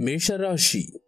ಮೇಷರಾಶಿ.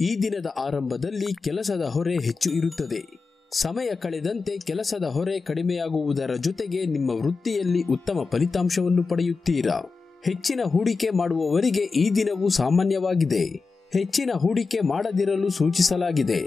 ಈ ದಿನದ ಆರಂಭದಲ್ಲಿ ಕೆಲಸದ ಹೊರೆ ಹೆಚ್ಚು ಇರುತ್ತದೆ. ಸಮಯ ಕಳೆದಂತೆ ಕೆಲಸದ ಹೊರೆ ಕಡಿಮೆಯಾಗುವುದರ ಜೊತೆಗೆ ನಿಮ್ಮ ವೃತ್ತಿಯಲ್ಲಿ ಉತ್ತಮ ಫಲಿತಾಂಶವನ್ನು ಪಡೆಯುತ್ತೀರಾ? ಹೆಚ್ಚಿನ ಹೂಡಿಕೆ ಮಾಡುವವರಿಗೆ ಈ ದಿನವು ಸಾಮಾನ್ಯವಾಗಿದೆ. ಹೆಚ್ಚಿನ ಹೂಡಿಕೆ ಮಾಡದಿರಲು ಸೂಚಿಸಲಾಗಿದೆ.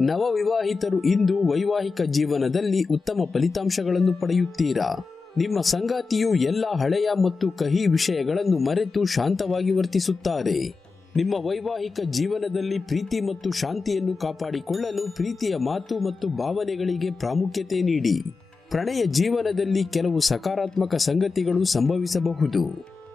ನವವಿವಾಹಿತರು ಇಂದು ವೈವಾಹಿಕ ಜೀವನದಲ್ಲಿ ಉತ್ತಮ ಫಲಿತಾಂಶಗಳನ್ನು ಪಡೆಯುತ್ತೀರಾ? ನಿಮ್ಮ ಸಂಗಾತಿಯು ಎಲ್ಲ ಹಳೆಯ ಮತ್ತು ಕಹಿ ವಿಷಯಗಳನ್ನು ಮರೆತು ಶಾಂತವಾಗಿ ವರ್ತಿಸುತ್ತಾರೆ. ನಿಮ್ಮ ವೈವಾಹಿಕ ಜೀವನದಲ್ಲಿ ಪ್ರೀತಿ ಮತ್ತು ಶಾಂತಿಯನ್ನು ಕಾಪಾಡಿಕೊಳ್ಳಲು ಪ್ರೀತಿಯ ಮಾತು ಮತ್ತು ಭಾವನೆಗಳಿಗೆ ಪ್ರಾಮುಖ್ಯತೆ ನೀಡಿ. ಪ್ರಣಯ ಜೀವನದಲ್ಲಿ ಕೆಲವು ಸಕಾರಾತ್ಮಕ ಸಂಗತಿಗಳು ಸಂಭವಿಸಬಹುದು.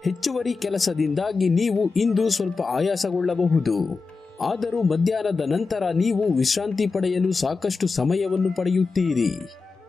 ಹೆಚ್ಚುವರಿ ಕೆಲಸದಿಂದಾಗಿ ನೀವು ಇಂದು ಸ್ವಲ್ಪ ಆಯಾಸಗೊಳ್ಳಬಹುದು. ಆದರೂ ಮಧ್ಯಾಹ್ನದ ನಂತರ ನೀವು ವಿಶ್ರಾಂತಿ ಪಡೆಯಲು ಸಾಕಷ್ಟು ಸಮಯವನ್ನು ಪಡೆಯುತ್ತೀರಿ.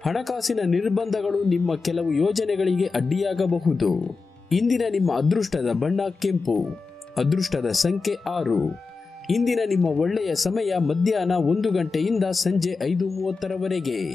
ಹಣಕಾಸಿನ ನಿರ್ಬಂಧಗಳು ನಿಮ್ಮ ಕೆಲವು ಯೋಜನೆಗಳಿಗೆ ಅಡ್ಡಿಯಾಗಬಹುದು. ಇಂದಿನ ನಿಮ್ಮ ಅದೃಷ್ಟದ ಬಣ್ಣ ಕೆಂಪು. ಅದೃಷ್ಟದ ಸಂಖ್ಯೆ ಆರು. ಇಂದಿನ ನಿಮ್ಮ ಒಳ್ಳೆಯ ಸಮಯ ಮಧ್ಯಾಹ್ನ ಒಂದು ಗಂಟೆಯಿಂದ ಸಂಜೆ ಐದು ಮೂವತ್ತರವರೆಗೆ.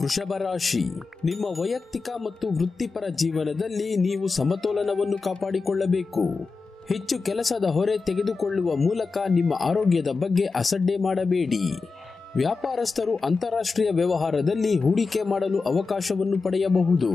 ವೃಷಭ ರಾಶಿ. ನಿಮ್ಮ ವೈಯಕ್ತಿಕ ಮತ್ತು ವೃತ್ತಿಪರ ಜೀವನದಲ್ಲಿ ನೀವು ಸಮತೋಲನವನ್ನು ಕಾಪಾಡಿಕೊಳ್ಳಬೇಕು. ಹೆಚ್ಚು ಕೆಲಸದ ಹೊರೆ ತೆಗೆದುಕೊಳ್ಳುವ ಮೂಲಕ ನಿಮ್ಮ ಆರೋಗ್ಯದ ಬಗ್ಗೆ ಅಸಡ್ಡೆ ಮಾಡಬೇಡಿ. ವ್ಯಾಪಾರಸ್ಥರು ಅಂತಾರಾಷ್ಟ್ರೀಯ ವ್ಯವಹಾರದಲ್ಲಿ ಹೂಡಿಕೆ ಮಾಡಲು ಅವಕಾಶವನ್ನು ಪಡೆಯಬಹುದು.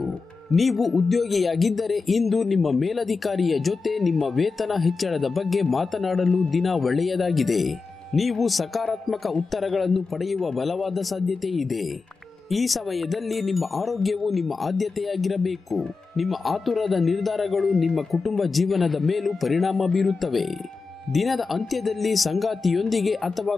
ನೀವು ಉದ್ಯೋಗಿಯಾಗಿದ್ದರೆ ಇಂದು ನಿಮ್ಮ ಮೇಲಧಿಕಾರಿಯ ಜೊತೆ ನಿಮ್ಮ ವೇತನ ಹೆಚ್ಚಳದ ಬಗ್ಗೆ ಮಾತನಾಡಲು ದಿನ ಒಳ್ಳೆಯದಾಗಿದೆ. ನೀವು ಸಕಾರಾತ್ಮಕ ಉತ್ತರಗಳನ್ನು ಪಡೆಯುವ ಬಲವಾದ ಸಾಧ್ಯತೆ ಇದೆ. ಈ ಸಮಯದಲ್ಲಿ ನಿಮ್ಮ ಆರೋಗ್ಯವು ನಿಮ್ಮ ಆದ್ಯತೆಯಾಗಿರಬೇಕು. ನಿಮ್ಮ ಆತುರದ ನಿರ್ಧಾರಗಳು ನಿಮ್ಮ ಕುಟುಂಬ ಜೀವನದ ಮೇಲೂ ಪರಿಣಾಮ ಬೀರುತ್ತವೆ. ದಿನದ ಅಂತ್ಯದಲ್ಲಿ ಸಂಗಾತಿಯೊಂದಿಗೆ ಅಥವಾ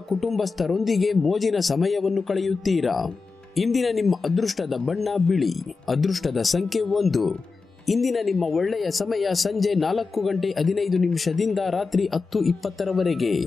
ಕುಟುಂಬಸ್ಥರೊಂದಿಗೆ ಮೋಜಿನ ಸಮಯವನ್ನು ಕಳೆಯುತ್ತೀರಾ? ಇಂದಿನ ನಿಮ್ಮ ಅದೃಷ್ಟದ ಬಣ್ಣ ಬಿಳಿ, ಅದೃಷ್ಟದ ಸಂಖ್ಯೆ ಒಂದು. ಇಂದಿನ ನಿಮ್ಮ ಒಳ್ಳೆಯ ಸಮಯ ಸಂಜೆ ನಾಲ್ಕು ಗಂಟೆ ಹದಿನೈದು ನಿಮಿಷದಿಂದ ರಾತ್ರಿ ಹತ್ತು ಇಪ್ಪತ್ತರವರೆಗೆ.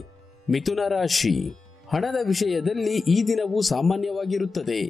ಮಿಥುನ ರಾಶಿ. ಹಣದ ವಿಷಯದಲ್ಲಿ ಈ ದಿನವು ಸಾಮಾನ್ಯವಾಗಿರುತ್ತದೆ.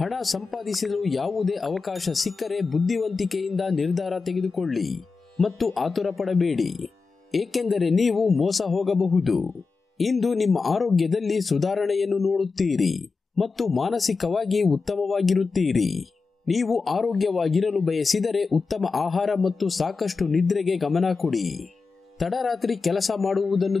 ಹಣ ಸಂಪಾದಿಸಲು ಯಾವುದೇ ಅವಕಾಶ ಸಿಕ್ಕರೆ ಬುದ್ಧಿವಂತಿಕೆಯಿಂದ ನಿರ್ಧಾರ ತೆಗೆದುಕೊಳ್ಳಿ. ಮತ್ತು ಆತುರ ಪಡಬೇಡಿ ಏಕೆಂದರೆ ನೀವು ಮೋಸ ಹೋಗಬಹುದು. ಇಂದು ನಿಮ್ಮ ಆರೋಗ್ಯದಲ್ಲಿ ಸುಧಾರಣೆಯನ್ನು ನೋಡುತ್ತೀರಿ ಮತ್ತು ಮಾನಸಿಕವಾಗಿ ಉತ್ತಮವಾಗಿರುತ್ತೀರಿ. ನೀವು ಆರೋಗ್ಯವಾಗಿರಲು ಬಯಸಿದರೆ ಉತ್ತಮ ಆಹಾರ ಮತ್ತು ಸಾಕಷ್ಟು ನಿದ್ರೆಗೆ ಗಮನ ಕೊಡಿ. ತಡರಾತ್ರಿ ಕೆಲಸ ಮಾಡುವುದನ್ನು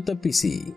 ತಪ್ಪಿಸಿ.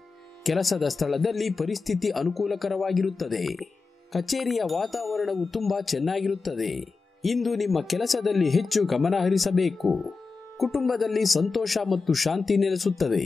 ಕೆಲಸದ ಸ್ಥಳದಲ್ಲಿ ಪರಿಸ್ಥಿತಿ ಅನುಕೂಲಕರವಾಗಿರುತ್ತದೆ. ಕಚೇರಿಯ ವಾತಾವರಣವು ತುಂಬಾ ಚೆನ್ನಾಗಿರುತ್ತದೆ. ಇಂದು ನಿಮ್ಮ ಕೆಲಸದಲ್ಲಿ ಹೆಚ್ಚು ಗಮನ ಹರಿಸಬೇಕು. ಕುಟುಂಬದಲ್ಲಿ ಸಂತೋಷ ಮತ್ತು ಶಾಂತಿ ನೆಲೆಸುತ್ತದೆ.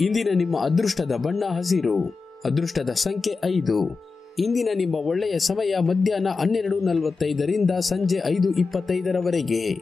ಇಂದಿನ ನಿಮ್ಮ ಅದೃಷ್ಟದ ಬಣ್ಣ ಹಸಿರು, ಅದೃಷ್ಟದ ಸಂಖ್ಯೆ ಐದು. ಇಂದಿನ ನಿಮ್ಮ ಒಳ್ಳೆಯ ಸಮಯ ಮಧ್ಯಾಹ್ನ ಹನ್ನೆರಡು ನಲವತ್ತೈದರಿಂದ ಸಂಜೆ ಐದು ಇಪ್ಪತ್ತೈದರವರೆಗೆ.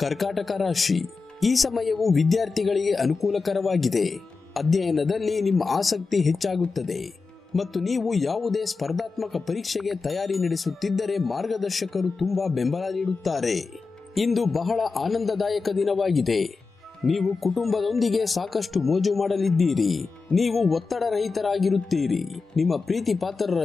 ಕರ್ಕಾಟಕ ರಾಶಿ. ಈ ಸಮಯವು ವಿದ್ಯಾರ್ಥಿಗಳಿಗೆ ಅನುಕೂಲಕರವಾಗಿದೆ. ಅಧ್ಯಯನದಲ್ಲಿ ನಿಮ್ಮ ಆಸಕ್ತಿ ಹೆಚ್ಚಾಗುತ್ತದೆ. ಮತ್ತು ನೀವು ಯಾವುದೇ ಸ್ಪರ್ಧಾತ್ಮಕ ಪರೀಕ್ಷೆಗೆ ತಯಾರಿ ನಡೆಸುತ್ತಿದ್ದರೆ ಮಾರ್ಗದರ್ಶಕರು ತುಂಬಾ ಬೆಂಬಲ ನೀಡುತ್ತಾರೆ. ಇಂದು ಬಹಳ ಆನಂದದಾಯಕ ದಿನವಾಗಿದೆ. ನೀವು ಕುಟುಂಬದೊಂದಿಗೆ ಸಾಕಷ್ಟು ಮೋಜು ಮಾಡಲಿದ್ದೀರಿ. ನೀವು ಒತ್ತಡ ರಹಿತರಾಗಿರುತ್ತೀರಿ. ನಿಮ್ಮ ಪ್ರೀತಿ ಪಾತ್ರರ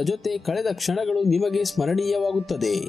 ಜೊತೆ ಕಳೆದ ಕ್ಷಣಗಳು ನಿಮಗೆ ಸ್ಮರಣೀಯವಾಗುತ್ತದೆ.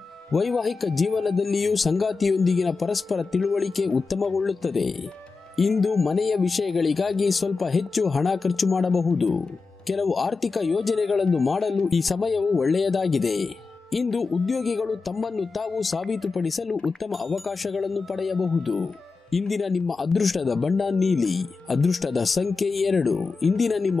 ವೈವಾಹಿಕ ಜೀವನದಲ್ಲಿಯೂ ಸಂಗಾತಿಯೊಂದಿಗಿನ ಪರಸ್ಪರ ತಿಳುವಳಿಕೆ ಉತ್ತಮಗೊಳ್ಳುತ್ತದೆ. ಇಂದು ಮನೆಯ ವಿಷಯಗಳಿಗಾಗಿ ಸ್ವಲ್ಪ ಹೆಚ್ಚು ಹಣ ಖರ್ಚು ಮಾಡಬಹುದು. ಕೆಲವು ಆರ್ಥಿಕ ಯೋಜನೆಗಳನ್ನು ಮಾಡಲು ಈ ಸಮಯವು ಒಳ್ಳೆಯದಾಗಿದೆ. ಇಂದು ಉದ್ಯೋಗಿಗಳು ತಮ್ಮನ್ನು ತಾವು ಸಾಬೀತುಪಡಿಸಲು ಉತ್ತಮ ಅವಕಾಶಗಳನ್ನು ಪಡೆಯಬಹುದು. ಇಂದಿನ ನಿಮ್ಮ ಅದೃಷ್ಟದ ಬಣ್ಣ ನೀಲಿ, ಅದೃಷ್ಟದ ಸಂಖ್ಯೆ ಎರಡು. ಇಂದಿನ ನಿಮ್ಮ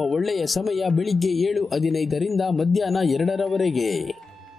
ಒಳ್ಳೆಯ ಸಮಯ ಬೆಳಿಗ್ಗೆ ಏಳು ಹದಿನೈದರಿಂದ ಮಧ್ಯಾಹ್ನ ಎರಡರವರೆಗೆ.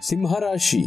ಸಿಂಹರಾಶಿ.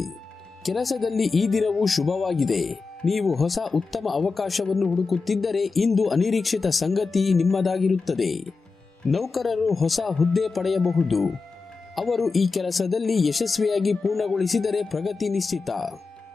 ಕೆಲಸದಲ್ಲಿ ಈ ದಿನವು ಶುಭವಾಗಿದೆ. ನೀವು ಹೊಸ ಉತ್ತಮ ಅವಕಾಶವನ್ನು ಹುಡುಕುತ್ತಿದ್ದರೆ ಇಂದು ಅನಿರೀಕ್ಷಿತ ಸಂಗತಿ ನಿಮ್ಮದಾಗಿರುತ್ತದೆ. ನೌಕರರು ಹೊಸ ಹುದ್ದೆ ಪಡೆಯಬಹುದು. ಅವರು ಈ ಕೆಲಸದಲ್ಲಿ ಯಶಸ್ವಿಯಾಗಿ ಪೂರ್ಣಗೊಳಿಸಿದರೆ ಪ್ರಗತಿ ನಿಶ್ಚಿತ.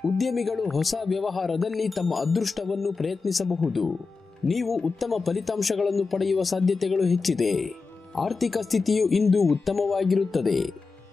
ಉದ್ಯಮಿಗಳು ಹೊಸ ವ್ಯವಹಾರದಲ್ಲಿ ತಮ್ಮ ಅದೃಷ್ಟವನ್ನು ಪ್ರಯತ್ನಿಸಬಹುದು. ನೀವು ಉತ್ತಮ ಫಲಿತಾಂಶಗಳನ್ನು ಪಡೆಯುವ ಸಾಧ್ಯತೆಗಳು ಹೆಚ್ಚಿದೆ. ಆರ್ಥಿಕ ಸ್ಥಿತಿಯು ಇಂದು ಉತ್ತಮವಾಗಿರುತ್ತದೆ.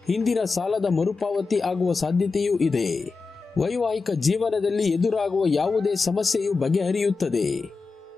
ಹಿಂದಿನ ಸಾಲದ ಮರುಪಾವತಿ ಆಗುವ ಸಾಧ್ಯತೆಯೂ ಇದೆ. ವೈವಾಹಿಕ ಜೀವನದಲ್ಲಿ ಎದುರಾಗುವ ಯಾವುದೇ ಸಮಸ್ಯೆಯು ಬಗೆಹರಿಯುತ್ತದೆ.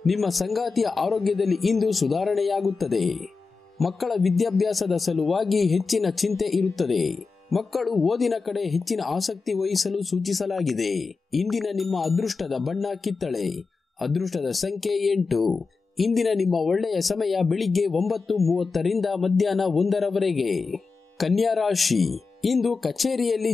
ನಿಮ್ಮ ಸಂಗಾತಿಯ ಆರೋಗ್ಯದಲ್ಲಿ ಇಂದು ಸುಧಾರಣೆಯಾಗುತ್ತದೆ. ಮಕ್ಕಳ ವಿದ್ಯಾಭ್ಯಾಸದ ಸಲುವಾಗಿ ಹೆಚ್ಚಿನ ಚಿಂತೆ ಇರುತ್ತದೆ. ಮಕ್ಕಳು ಓದಿನ ಕಡೆ ಹೆಚ್ಚಿನ ಆಸಕ್ತಿ ವಹಿಸಲು ಸೂಚಿಸಲಾಗಿದೆ. ಇಂದಿನ ನಿಮ್ಮ ಅದೃಷ್ಟದ ಬಣ್ಣ ಕಿತ್ತಳೆ. ಅದೃಷ್ಟದ ಸಂಖ್ಯೆ ಎಂಟು. ಇಂದಿನ ನಿಮ್ಮ ಒಳ್ಳೆಯ ಸಮಯ ಬೆಳಿಗ್ಗೆ ಒಂಬತ್ತು ಮೂವತ್ತರಿಂದ ಮಧ್ಯಾಹ್ನ ಒಂದರವರೆಗೆ. ಕನ್ಯಾ ರಾಶಿ. ಇಂದು ಕಚೇರಿಯಲ್ಲಿ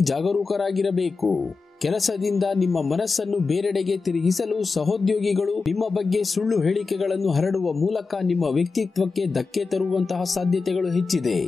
ಜಾಗರೂಕರಾಗಿರಬೇಕು. ಕೆಲಸದಿಂದ ನಿಮ್ಮ ಮನಸ್ಸನ್ನು ಬೇರೆಡೆಗೆ ತಿರುಗಿಸಲು ಸಹೋದ್ಯೋಗಿಗಳು ನಿಮ್ಮ ಬಗ್ಗೆ ಸುಳ್ಳು ಹೇಳಿಕೆಗಳನ್ನು ಹರಡುವ ಮೂಲಕ ನಿಮ್ಮ ವ್ಯಕ್ತಿತ್ವಕ್ಕೆ ಧಕ್ಕೆ ತರುವಂತಹ ಸಾಧ್ಯತೆಗಳು ಹೆಚ್ಚಿದೆ.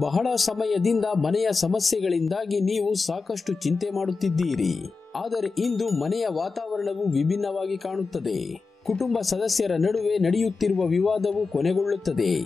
ಬಹಳ ಸಮಯದಿಂದ ಮನೆಯ ಸಮಸ್ಯೆಗಳಿಂದಾಗಿ ನೀವು ಸಾಕಷ್ಟು ಚಿಂತೆ ಮಾಡುತ್ತಿದ್ದೀರಿ. ಆದರೆ ಇಂದು ಮನೆಯ ವಾತಾವರಣವು ವಿಭಿನ್ನವಾಗಿ ಕಾಣುತ್ತದೆ. ಕುಟುಂಬ ಸದಸ್ಯರ ನಡುವೆ ನಡೆಯುತ್ತಿರುವ ವಿವಾದವು ಕೊನೆಗೊಳ್ಳುತ್ತದೆ.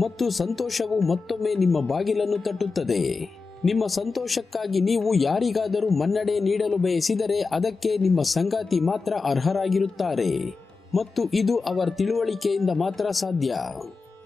ಮತ್ತು ಸಂತೋಷವು ಮತ್ತೊಮ್ಮೆ ನಿಮ್ಮ ಬಾಗಿಲನ್ನು ತಟ್ಟುತ್ತದೆ. ನಿಮ್ಮ ಸಂತೋಷಕ್ಕಾಗಿ ನೀವು ಯಾರಿಗಾದರೂ ಮನ್ನಣೆ ನೀಡಲು ಬಯಸಿದರೆ ಅದಕ್ಕೆ ನಿಮ್ಮ ಸಂಗಾತಿ ಮಾತ್ರ ಅರ್ಹರಾಗಿರುತ್ತಾರೆ. ಮತ್ತು ಇದು ಅವರ ತಿಳುವಳಿಕೆಯಿಂದ ಮಾತ್ರ ಸಾಧ್ಯ.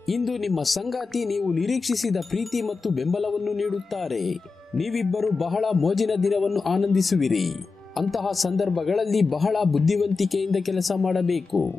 ಇಂದು ನಿಮ್ಮ ಸಂಗಾತಿ ನೀವು ನಿರೀಕ್ಷಿಸಿದ ಪ್ರೀತಿ ಮತ್ತು ಬೆಂಬಲವನ್ನು ನೀಡುತ್ತಾರೆ. ನೀವಿಬ್ಬರು ಬಹಳ ಮೋಜಿನ ದಿನವನ್ನು ಆನಂದಿಸುವಿರಿ. ಅಂತಹ ಸಂದರ್ಭಗಳಲ್ಲಿ ಬಹಳ ಬುದ್ಧಿವಂತಿಕೆಯಿಂದ ಕೆಲಸ ಮಾಡಬೇಕು.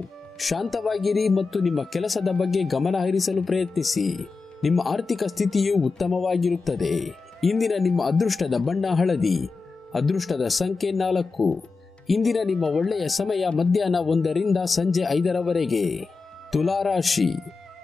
ಶಾಂತವಾಗಿರಿ ಮತ್ತು ನಿಮ್ಮ ಕೆಲಸದ ಬಗ್ಗೆ ಗಮನ ಹರಿಸಲು ಪ್ರಯತ್ನಿಸಿ. ನಿಮ್ಮ ಆರ್ಥಿಕ ಸ್ಥಿತಿಯು ಉತ್ತಮವಾಗಿರುತ್ತದೆ. ಇಂದಿನ ನಿಮ್ಮ ಅದೃಷ್ಟದ ಬಣ್ಣ ಹಳದಿ, ಅದೃಷ್ಟದ ಸಂಖ್ಯೆ ನಾಲ್ಕು. ಇಂದಿನ ನಿಮ್ಮ ಒಳ್ಳೆಯ ಸಮಯ ಮಧ್ಯಾಹ್ನ ಒಂದರಿಂದ ಸಂಜೆ ಐದರವರೆಗೆ. ತುಲಾರಾಶಿ,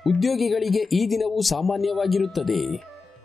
ಉದ್ಯೋಗಿಗಳಿಗೆ ಈ ದಿನವೂ ಸಾಮಾನ್ಯವಾಗಿರುತ್ತದೆ.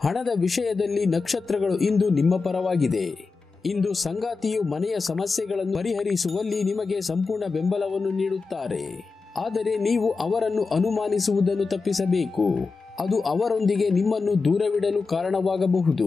ಹಣದ ವಿಷಯದಲ್ಲಿ ನಕ್ಷತ್ರಗಳು ಇಂದು ನಿಮ್ಮ ಪರವಾಗಿದೆ. ಇಂದು ಸಂಗಾತಿಯು ಮನೆಯ ಸಮಸ್ಯೆಗಳನ್ನು ಪರಿಹರಿಸುವಲ್ಲಿ ನಿಮಗೆ ಸಂಪೂರ್ಣ ಬೆಂಬಲವನ್ನು ನೀಡುತ್ತಾರೆ. ಆದರೆ ನೀವು ಅವರನ್ನು ಅನುಮಾನಿಸುವುದನ್ನು ತಪ್ಪಿಸಬೇಕು. ಅದು ಅವರೊಂದಿಗೆ ನಿಮ್ಮನ್ನು ದೂರವಿಡಲು ಕಾರಣವಾಗಬಹುದು.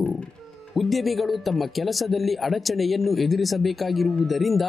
ಉದ್ಯಮಿಗಳು ತಮ್ಮ ಕೆಲಸದಲ್ಲಿ ಅಡಚಣೆಯನ್ನು ಎದುರಿಸಬೇಕಾಗಿರುವುದರಿಂದ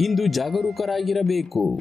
ಇಂದು ಜಾಗರೂಕರಾಗಿರಬೇಕು.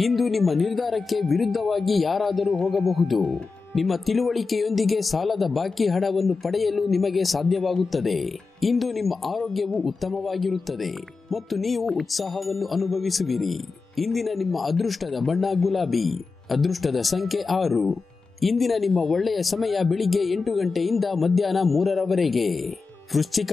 ಇಂದು ನಿಮ್ಮ ನಿರ್ಧಾರಕ್ಕೆ ವಿರುದ್ಧವಾಗಿ ಯಾರಾದರೂ ಹೋಗಬಹುದು. ನಿಮ್ಮ ತಿಳುವಳಿಕೆಯೊಂದಿಗೆ ಸಾಲದ ಬಾಕಿ ಹಣವನ್ನು ಪಡೆಯಲು ನಿಮಗೆ ಸಾಧ್ಯವಾಗುತ್ತದೆ. ಇಂದು ನಿಮ್ಮ ಆರೋಗ್ಯವು ಉತ್ತಮವಾಗಿರುತ್ತದೆ ಮತ್ತು ನೀವು ಉತ್ಸಾಹವನ್ನು ಅನುಭವಿಸುವಿರಿ. ಇಂದಿನ ನಿಮ್ಮ ಅದೃಷ್ಟದ ಬಣ್ಣ ಗುಲಾಬಿ, ಅದೃಷ್ಟದ ಸಂಖ್ಯೆ ಆರು. ಇಂದಿನ ನಿಮ್ಮ ಒಳ್ಳೆಯ ಸಮಯ ಬೆಳಿಗ್ಗೆ ಎಂಟು ಗಂಟೆಯಿಂದ ಮಧ್ಯಾಹ್ನ ಮೂರರವರೆಗೆ. ವೃಶ್ಚಿಕ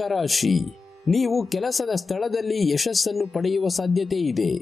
ರಾಶಿ. ನೀವು ಕೆಲಸದ ಸ್ಥಳದಲ್ಲಿ ಯಶಸ್ಸನ್ನು ಪಡೆಯುವ ಸಾಧ್ಯತೆ ಇದೆ.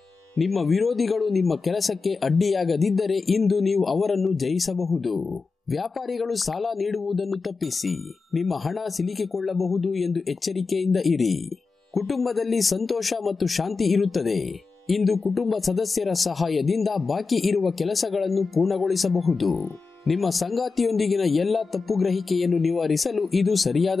ನಿಮ್ಮ ವಿರೋಧಿಗಳು ನಿಮ್ಮ ಕೆಲಸಕ್ಕೆ ಅಡ್ಡಿಯಾಗದಿದ್ದರೆ ಇಂದು ನೀವು ಅವರನ್ನು ಜಯಿಸಬಹುದು. ವ್ಯಾಪಾರಿಗಳು ಸಾಲ ನೀಡುವುದನ್ನು ತಪ್ಪಿಸಿ. ನಿಮ್ಮ ಹಣ ಸಿಲುಕಿಕೊಳ್ಳಬಹುದು ಎಂದು ಎಚ್ಚರಿಕೆಯಿಂದ ಇರಿ. ಕುಟುಂಬದಲ್ಲಿ ಸಂತೋಷ ಮತ್ತು ಶಾಂತಿ ಇರುತ್ತದೆ. ಇಂದು ಕುಟುಂಬ ಸದಸ್ಯರ ಸಹಾಯದಿಂದ ಬಾಕಿ ಇರುವ ಕೆಲಸಗಳನ್ನು ಪೂರ್ಣಗೊಳಿಸಬಹುದು. ನಿಮ್ಮ ಸಂಗಾತಿಯೊಂದಿಗಿನ ಎಲ್ಲ ತಪ್ಪುಗ್ರಹಿಕೆಯನ್ನು ನಿವಾರಿಸಲು ಇದು ಸರಿಯಾದ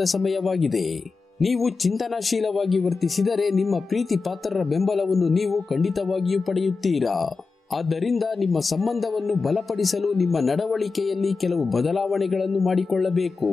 ಸಮಯವಾಗಿದೆ. ನೀವು ಚಿಂತನಾಶೀಲವಾಗಿ ವರ್ತಿಸಿದರೆ ನಿಮ್ಮ ಪ್ರೀತಿ ಪಾತ್ರರ ಬೆಂಬಲವನ್ನು ನೀವು ಖಂಡಿತವಾಗಿಯೂ ಪಡೆಯುತ್ತೀರಾ? ಆದ್ದರಿಂದ ನಿಮ್ಮ ಸಂಬಂಧವನ್ನು ಬಲಪಡಿಸಲು ನಿಮ್ಮ ನಡವಳಿಕೆಯಲ್ಲಿ ಕೆಲವು ಬದಲಾವಣೆಗಳನ್ನು ಮಾಡಿಕೊಳ್ಳಬೇಕು.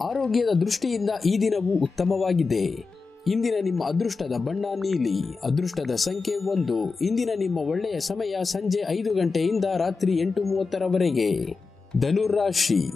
ಆರೋಗ್ಯದ ದೃಷ್ಟಿಯಿಂದ ಈ ದಿನವು ಉತ್ತಮವಾಗಿದೆ. ಇಂದಿನ ನಿಮ್ಮ ಅದೃಷ್ಟದ ಬಣ್ಣ ನೀಲಿ, ಅದೃಷ್ಟದ ಸಂಖ್ಯೆ ಒಂದು. ಇಂದಿನ ನಿಮ್ಮ ಒಳ್ಳೆಯ ಸಮಯ ಸಂಜೆ ಐದು ಗಂಟೆಯಿಂದ ರಾತ್ರಿ ಎಂಟು ಮೂವತ್ತರವರೆಗೆ. ಧನುರಾಶಿ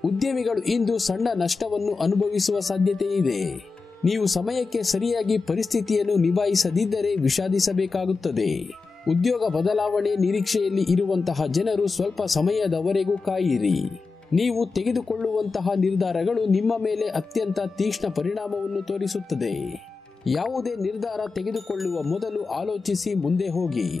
ಉದ್ಯಮಿಗಳು ಇಂದು ಸಣ್ಣ ನಷ್ಟವನ್ನು ಅನುಭವಿಸುವ ಸಾಧ್ಯತೆ ಇದೆ ನೀವು ಸಮಯಕ್ಕೆ ಸರಿಯಾಗಿ ಪರಿಸ್ಥಿತಿಯನ್ನು ನಿಭಾಯಿಸದಿದ್ದರೆ ವಿಷಾದಿಸಬೇಕಾಗುತ್ತದೆ. ಉದ್ಯೋಗ ಬದಲಾವಣೆ ನಿರೀಕ್ಷೆಯಲ್ಲಿ ಇರುವಂತಹ ಜನರು ಸ್ವಲ್ಪ ಸಮಯದವರೆಗೂ ಕಾಯಿರಿ. ನೀವು ತೆಗೆದುಕೊಳ್ಳುವಂತಹ ನಿರ್ಧಾರಗಳು ನಿಮ್ಮ ಮೇಲೆ ಅತ್ಯಂತ ತೀಕ್ಷ್ಣ ಪರಿಣಾಮವನ್ನು ತೋರಿಸುತ್ತದೆ. ಯಾವುದೇ ನಿರ್ಧಾರ ತೆಗೆದುಕೊಳ್ಳುವ ಮೊದಲು ಆಲೋಚಿಸಿ ಮುಂದೆ ಹೋಗಿ.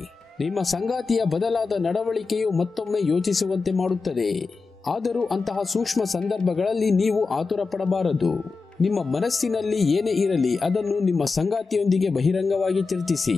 ನಿಮ್ಮ ಸಂಗಾತಿಯ ಬದಲಾದ ನಡವಳಿಕೆಯು ಮತ್ತೊಮ್ಮೆ ಯೋಚಿಸುವಂತೆ ಮಾಡುತ್ತದೆ. ಆದರೂ ಅಂತಹ ಸೂಕ್ಷ್ಮ ಸಂದರ್ಭಗಳಲ್ಲಿ ನೀವು ಆತುರ ಪಡಬಾರದು ನಿಮ್ಮ ಮನಸ್ಸಿನಲ್ಲಿ ಏನೇ ಇರಲಿ, ಅದನ್ನು ನಿಮ್ಮ ಸಂಗಾತಿಯೊಂದಿಗೆ ಬಹಿರಂಗವಾಗಿ ಚರ್ಚಿಸಿ.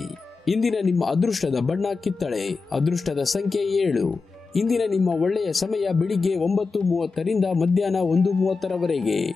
ಇಂದಿನ ನಿಮ್ಮ ಅದೃಷ್ಟದ ಬಣ್ಣ ಕಿತ್ತಳೆ, ಅದೃಷ್ಟದ ಸಂಖ್ಯೆ ಏಳು. ಇಂದಿನ ನಿಮ್ಮ ಒಳ್ಳೆಯ ಸಮಯ ಬೆಳಿಗ್ಗೆ ಒಂಬತ್ತು ಮೂವತ್ತರಿಂದ ಮಧ್ಯಾಹ್ನ ಒಂದು ಮೂವತ್ತರವರೆಗೆ.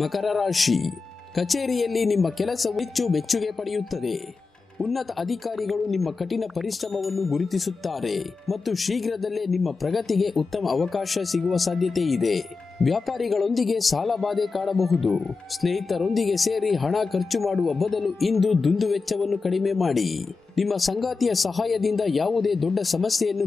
ಮಕರ ರಾಶಿ. ಕಚೇರಿಯಲ್ಲಿ ನಿಮ್ಮ ಕೆಲಸ ಹೆಚ್ಚು ಮೆಚ್ಚುಗೆ ಪಡೆಯುತ್ತದೆ. ಉನ್ನತ ಅಧಿಕಾರಿಗಳು ನಿಮ್ಮ ಕಠಿಣ ಪರಿಶ್ರಮವನ್ನು ಗುರುತಿಸುತ್ತಾರೆ ಮತ್ತು ಶೀಘ್ರದಲ್ಲೇ ನಿಮ್ಮ ಪ್ರಗತಿಗೆ ಉತ್ತಮ ಅವಕಾಶ ಸಿಗುವ ಸಾಧ್ಯತೆ ಇದೆ. ವ್ಯಾಪಾರಿಗಳೊಂದಿಗೆ ಸಾಲಬಾಧೆ ಕಾಣಬಹುದು. ಸ್ನೇಹಿತರೊಂದಿಗೆ ಸೇರಿ ಹಣ ಖರ್ಚು ಮಾಡುವ ಬದಲು ಇಂದು ದುಂದು ವೆಚ್ಚವನ್ನು ಕಡಿಮೆ ಮಾಡಿ. ನಿಮ್ಮ ಸಂಗಾತಿಯ ಸಹಾಯದಿಂದ ಯಾವುದೇ ದೊಡ್ಡ ಸಮಸ್ಯೆಯನ್ನು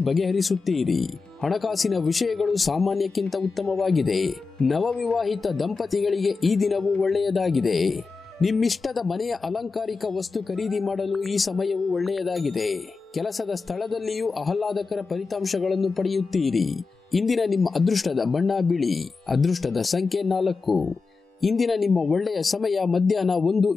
ಬಗೆಹರಿಸುತ್ತೀರಿ. ಹಣಕಾಸಿನ ವಿಷಯಗಳು ಸಾಮಾನ್ಯಕ್ಕಿಂತ ಉತ್ತಮವಾಗಿದೆ. ನವವಿವಾಹಿತ ದಂಪತಿಗಳಿಗೆ ಈ ದಿನವೂ ಒಳ್ಳೆಯದಾಗಿದೆ. ನಿಮ್ಮಿಷ್ಟದ ಮನೆಯ ಅಲಂಕಾರಿಕ ವಸ್ತು ಖರೀದಿ ಮಾಡಲು ಈ ಸಮಯವು ಒಳ್ಳೆಯದಾಗಿದೆ. ಕೆಲಸದ ಸ್ಥಳದಲ್ಲಿಯೂ ಆಹ್ಲಾದಕರ ಫಲಿತಾಂಶಗಳನ್ನು ಪಡೆಯುತ್ತೀರಿ. ಇಂದಿನ ನಿಮ್ಮ ಅದೃಷ್ಟದ ಬಣ್ಣ ಬಿಳಿ, ಅದೃಷ್ಟದ ಸಂಖ್ಯೆ ನಾಲ್ಕು. ಇಂದಿನ ನಿಮ್ಮ ಒಳ್ಳೆಯ ಸಮಯ ಮಧ್ಯಾಹ್ನ ಒಂದು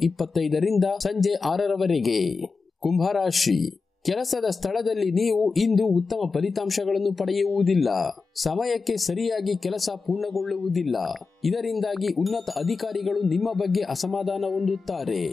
ಇಪ್ಪತ್ತೈದರಿಂದ ಸಂಜೆ ಆರರವರೆಗೆ. ಕುಂಭರಾಶಿ ಕೆಲಸದ ಸ್ಥಳದಲ್ಲಿ ನೀವು ಇಂದು ಉತ್ತಮ ಫಲಿತಾಂಶಗಳನ್ನು ಪಡೆಯುವುದಿಲ್ಲ. ಸಮಯಕ್ಕೆ ಸರಿಯಾಗಿ ಕೆಲಸ ಪೂರ್ಣಗೊಳ್ಳುವುದಿಲ್ಲ. ಇದರಿಂದಾಗಿ ಉನ್ನತ ಅಧಿಕಾರಿಗಳು ನಿಮ್ಮ ಬಗ್ಗೆ ಅಸಮಾಧಾನ ಹೊಂದುತ್ತಾರೆ.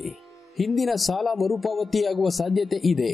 ಹಿಂದಿನ ಸಾಲ ಮರುಪಾವತಿಯಾಗುವ ಸಾಧ್ಯತೆ ಇದೆ.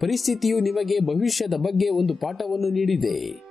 ಪರಿಸ್ಥಿತಿಯು ನಿಮಗೆ ಭವಿಷ್ಯದ ಬಗ್ಗೆ ಒಂದು ಪಾಠವನ್ನು ನೀಡಿದೆ.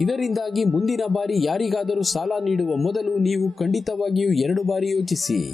ಇದರಿಂದಾಗಿ ಮುಂದಿನ ಬಾರಿ ಯಾರಿಗಾದರೂ ಸಾಲ ನೀಡುವ ಮೊದಲು ನೀವು ಖಂಡಿತವಾಗಿಯೂ ಎರಡು ಬಾರಿ ಯೋಚಿಸಿ.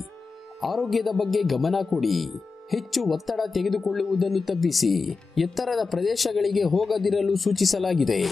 ಆರೋಗ್ಯದ ಬಗ್ಗೆ ಗಮನ ಕೊಡಿ. ಹೆಚ್ಚು ಒತ್ತಡ ತೆಗೆದುಕೊಳ್ಳುವುದನ್ನು ತಪ್ಪಿಸಿ ಎತ್ತರದ ಪ್ರದೇಶಗಳಿಗೆ ಹೋಗದಿರಲು ಸೂಚಿಸಲಾಗಿದೆ.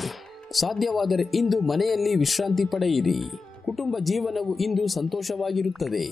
ಸಾಧ್ಯವಾದರೆ ಇಂದು ಮನೆಯಲ್ಲಿ ವಿಶ್ರಾಂತಿ ಪಡೆಯಿರಿ. ಕುಟುಂಬ ಜೀವನವು ಇಂದು ಸಂತೋಷವಾಗಿರುತ್ತದೆ.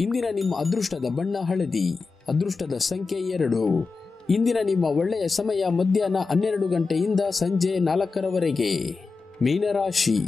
ಇಂದಿನ ನಿಮ್ಮ ಅದೃಷ್ಟದ ಬಣ್ಣ ಹಳದಿ, ಅದೃಷ್ಟದ ಸಂಖ್ಯೆ ಎರಡು. ಇಂದಿನ ನಿಮ್ಮ ಒಳ್ಳೆಯ ಸಮಯ ಮಧ್ಯಾಹ್ನ ಹನ್ನೆರಡು ಗಂಟೆಯಿಂದ ಸಂಜೆ ನಾಲ್ಕರವರೆಗೆ. ಮೀನರಾಶಿ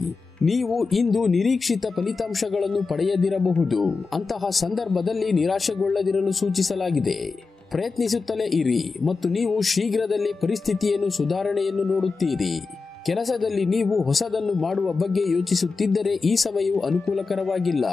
ನೀವು ಇಂದು ನಿರೀಕ್ಷಿತ ಫಲಿತಾಂಶಗಳನ್ನು ಪಡೆಯದಿರಬಹುದು. ಅಂತಹ ಸಂದರ್ಭದಲ್ಲಿ ನಿರಾಶೆಗೊಳ್ಳದಿರಲು ಸೂಚಿಸಲಾಗಿದೆ. ಪ್ರಯತ್ನಿಸುತ್ತಲೇ ಇರಿ ಮತ್ತು ನೀವು ಶೀಘ್ರದಲ್ಲಿ ಪರಿಸ್ಥಿತಿಯನ್ನು ಸುಧಾರಣೆಯನ್ನು ನೋಡುತ್ತೀರಿ. ಕೆಲಸದಲ್ಲಿ ನೀವು ಹೊಸದನ್ನು ಮಾಡುವ ಬಗ್ಗೆ ಯೋಚಿಸುತ್ತಿದ್ದರೆ ಈ ಸಮಯವು ಅನುಕೂಲಕರವಾಗಿಲ್ಲ.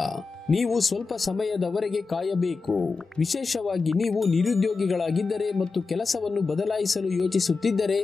ನೀವು ಸ್ವಲ್ಪ ಸಮಯದವರೆಗೆ ಕಾಯಬೇಕು. ವಿಶೇಷವಾಗಿ ನೀವು ನಿರುದ್ಯೋಗಿಗಳಾಗಿದ್ದರೆ ಮತ್ತು ಕೆಲಸವನ್ನು ಬದಲಾಯಿಸಲು ಯೋಚಿಸುತ್ತಿದ್ದರೆ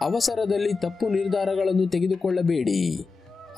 ಅವಸರದಲ್ಲಿ ತಪ್ಪು ನಿರ್ಧಾರಗಳನ್ನು ತೆಗೆದುಕೊಳ್ಳಬೇಡಿ.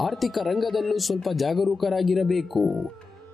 ಆರ್ಥಿಕ ರಂಗದಲ್ಲೂ ಸ್ವಲ್ಪ ಜಾಗರೂಕರಾಗಿರಬೇಕು.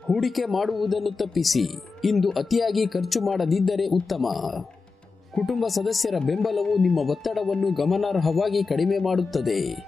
ಹೂಡಿಕೆ ಮಾಡುವುದನ್ನು ತಪ್ಪಿಸಿ. ಇಂದು ಅತಿಯಾಗಿ ಖರ್ಚು ಮಾಡದಿದ್ದರೆ ಉತ್ತಮ. ಕುಟುಂಬ ಸದಸ್ಯರ ಬೆಂಬಲವು ನಿಮ್ಮ ಒತ್ತಡವನ್ನು ಗಮನಾರ್ಹವಾಗಿ ಕಡಿಮೆ ಮಾಡುತ್ತದೆ.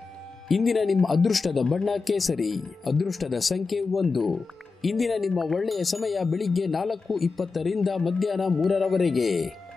ಇಂದಿನ ನಿಮ್ಮ ಅದೃಷ್ಟದ ಬಣ್ಣ ಕೇಸರಿ, ಅದೃಷ್ಟದ ಸಂಖ್ಯೆ ಒಂದು. ಇಂದಿನ ನಿಮ್ಮ ಒಳ್ಳೆಯ ಸಮಯ ಬೆಳಿಗ್ಗೆ ನಾಲ್ಕು ಇಪ್ಪತ್ತರಿಂದ ಮಧ್ಯಾಹ್ನ ಮೂರರವರೆಗೆ.